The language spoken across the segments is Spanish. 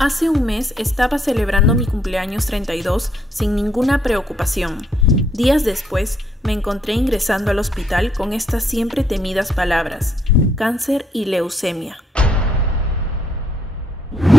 Hace un mes estaba celebrando mi cumpleaños 32 sin ninguna preocupación. Días después me encontré ingresando al hospital con estas siempre temidas palabras, cáncer y leucemia.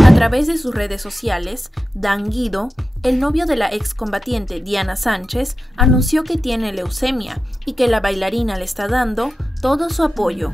A través de sus redes sociales, Dan Guido, el novio de la excombatiente Diana Sánchez, anunció que tiene leucemia y que la bailarina le está dando todo su apoyo.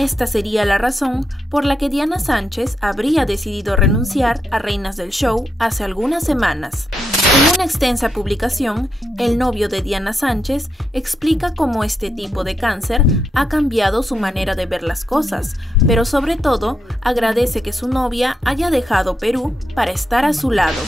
Esta sería la razón por la que Diana Sánchez habría decidido renunciar a Reinas del Show hace algunas semanas. En una extensa publicación, el novio de Diana Sánchez explica cómo este tipo de cáncer ha cambiado su manera de ver las cosas, pero sobre todo agradece que su novia haya dejado Perú para estar a su lado.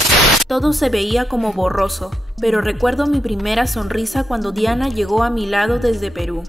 Todo se veía como borroso, pero recuerdo mi primera sonrisa cuando Diana llegó a mi lado desde Perú.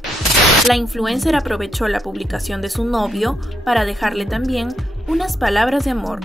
La influencer aprovechó la publicación de su novio para dejarle también unas palabras de amor.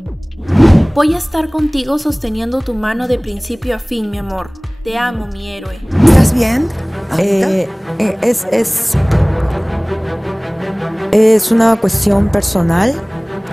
Voy a estar contigo sosteniendo tu mano de principio a fin, mi amor. Te amo, mi héroe. ¿Estás bien? Eh, eh, es, es, es una cuestión personal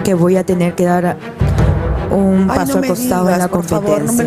que voy a tener que dar un paso al costado en la competencia.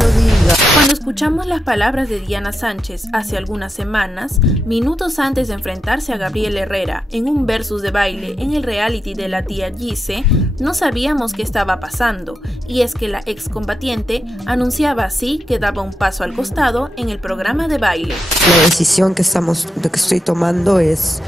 Cuando escuchamos las palabras de Diana Sánchez hace algunas semanas, minutos antes de enfrentarse a Gabriel Herrera en un versus de baile en el reality de la tía Gise, no sabíamos qué estaba pasando, y es que la excombatiente anunciaba así que daba un paso al costado en el programa de baile. La decisión que, estamos, que estoy tomando es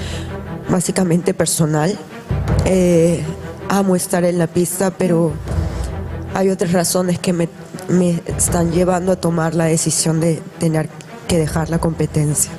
básicamente personal. Eh, amo estar en la pista, pero hay otras razones que me, me están llevando a tomar la decisión de tener que dejar la competencia.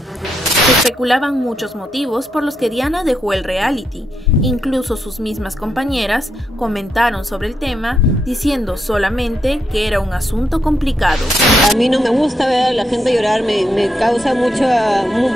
Se especulaban muchos motivos por los que Diana dejó el reality. Incluso sus mismas compañeras comentaron sobre el tema, diciendo solamente que era un asunto complicado. A mí no me gusta ver a la gente llorar, me, me causa mucho,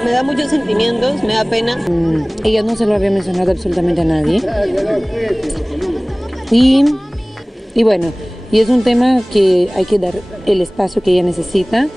me da muchos sentimientos, me da pena. Mm, ella no se lo había mencionado absolutamente a nadie. Y, y bueno, y es un tema que hay que dar el espacio que ella necesita.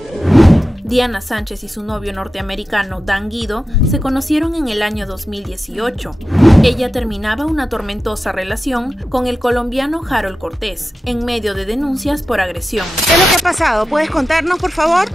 Diana Sánchez y su novio norteamericano Dan Guido se conocieron en el año 2018. Ella terminaba una tormentosa relación con el colombiano Harold Cortés, en medio de denuncias por agresión. ¿Qué es lo que ha pasado? ¿Puedes contarnos, por favor?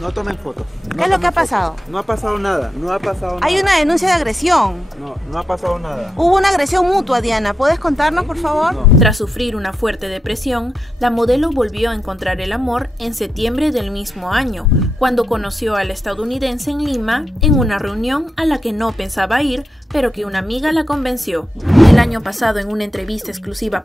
No tomen fotos. ¿Qué es lo que ha pasado? No ha pasado nada, no ha pasado nada. Hay una denuncia de agresión. No, no ha pasado nada. Hubo una agresión mutua, Diana. ¿Puedes contarnos, por favor? Tras sufrir una fuerte depresión, la modelo volvió a encontrar el amor en septiembre del mismo año, cuando conoció al estadounidense en Lima en una reunión a la que no pensaba ir, pero que una amiga la convenció. El año pasado, en una entrevista exclusiva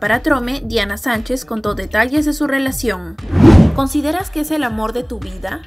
para Trome, Diana Sánchez contó detalles de su relación. ¿Consideras que es el amor de tu vida?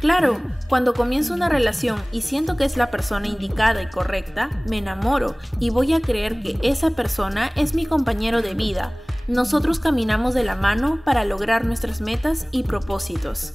Claro, cuando comienzo una relación y siento que es la persona indicada y correcta, me enamoro y voy a creer que esa persona es mi compañero de vida. Nosotros caminamos de la mano para lograr nuestras metas y propósitos.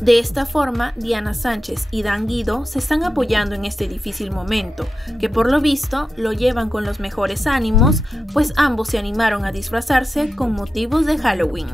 De esta forma, Diana Sánchez y Dan Guido se están apoyando en este difícil momento, que por lo visto lo llevan con los mejores ánimos, pues ambos se animaron a disfrazarse con motivos de Halloween.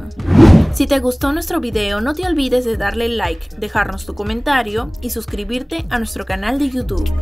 Si te gustó nuestro video, no te olvides de darle like, dejarnos tu comentario y suscribirte a nuestro canal de YouTube.